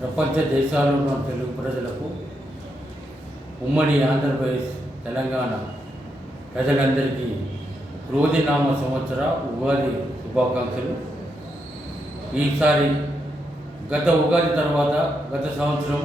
ప్రపంచ దేశాల్లో ఉన్న తెలుగు ప్రజలకు ఉమ్మడి ఆంధ్రప్రదేశ్ తెలంగాణ ప్రజలందరికీ క్రోధినామ సంవత్సర ఉగాది శుభాకాంక్షలు. ఈసారి గత ఉగాది తర్వాత గత సంవత్సరం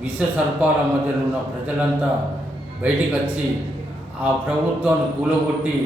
విష సర్పాల మధ్యలో ఉన్న ప్రజలంతా బయటికి వచ్చి ఆ ప్రభుత్వాన్ని కూలగొట్టి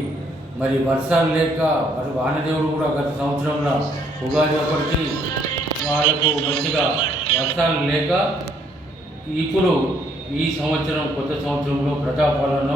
మరి వర్షాలు లేక మరి వానదేవుడు కూడా గత సంవత్సరంలో ఉగాది ఒకటి వాళ్ళకు మంచిగా వర్షాలు లేక ఇప్పుడు ఈ సంవత్సరం కొత్త సంవత్సరంలో ప్రజాపాలన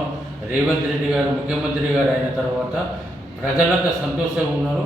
రేవంత్ రెడ్డి గారు ముఖ్యమంత్రి గారు అయిన తర్వాత ప్రజలంతా సంతోషంగా ఉన్నారు.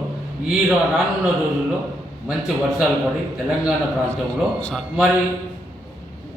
ఈ రానున్న రోజుల్లో మంచి వర్షాలు పడి తెలంగాణ ప్రాంతంలో మరి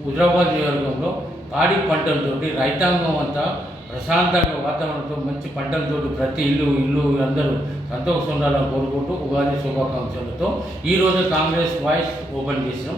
హుజరాబాద్ నియోజకవర్గంలో పాడి పంటలతోటి రైతాంగం అంతా ప్రశాంతంగా వాతావరణంతో మంచి పంటలతో ప్రతి ఇల్లు ఇల్లు అందరూ సంతోషం ఉండాలని కోరుకుంటూ ఉగాది శుభాకాంక్షలతో ఈరోజు కాంగ్రెస్ వాయిస్ ఓపెన్ చేసినాం.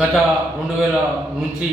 గత రెండు వేల నుంచి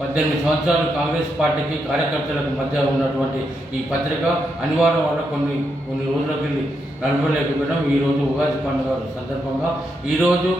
పద్దెనిమిది సంవత్సరాలు కాంగ్రెస్ పార్టీకి కార్యకర్తలకు మధ్య ఉన్నటువంటి ఈ పత్రిక అనివార్యం వల్ల కొన్ని కొన్ని రోజులకు వెళ్ళి నడవలేకపోయినాం. ఈరోజు ఉగాది పండుగ సందర్భంగా ఈరోజు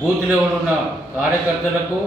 బూత్ లెవెల్ ఉన్న కార్యకర్తలకు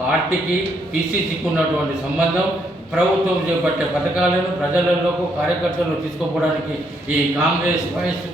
పార్టీకి పీసీసీకి ఉన్నటువంటి సంబంధం ప్రభుత్వం చేపట్టే పథకాలను ప్రజలలోకి కార్యకర్తలు తీసుకోపోవడానికి ఈ కాంగ్రెస్ వాయిస్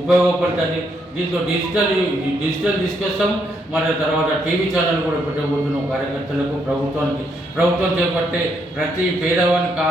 ఉపయోగపడుతుంది. దీంతో డిజిటల్ డిజిటల్ తీసుకొస్తాం మన తర్వాత టీవీ ఛానల్ కూడా పెట్టబోతున్నాం కార్యకర్తలకు ప్రభుత్వానికి. ప్రభుత్వం చేపట్టే ప్రతి పేదవాని కా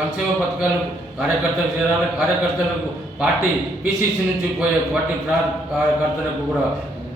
సంక్షేమ పథకాలు కార్యకర్తలు చేరాలి. కార్యకర్తలకు పార్టీ పీసీసీ నుంచి పోయే పార్టీ ప్రా కార్యకర్తలకు కూడా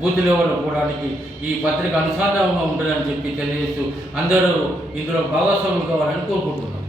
బూత్ లెవెల్ పోవడానికి ఈ పత్రిక అనుసంధానంగా ఉంటుందని చెప్పి తెలియజేస్తూ అందరూ ఇందులో భాగస్వాములు కావాలని కోరుకుంటున్నాం.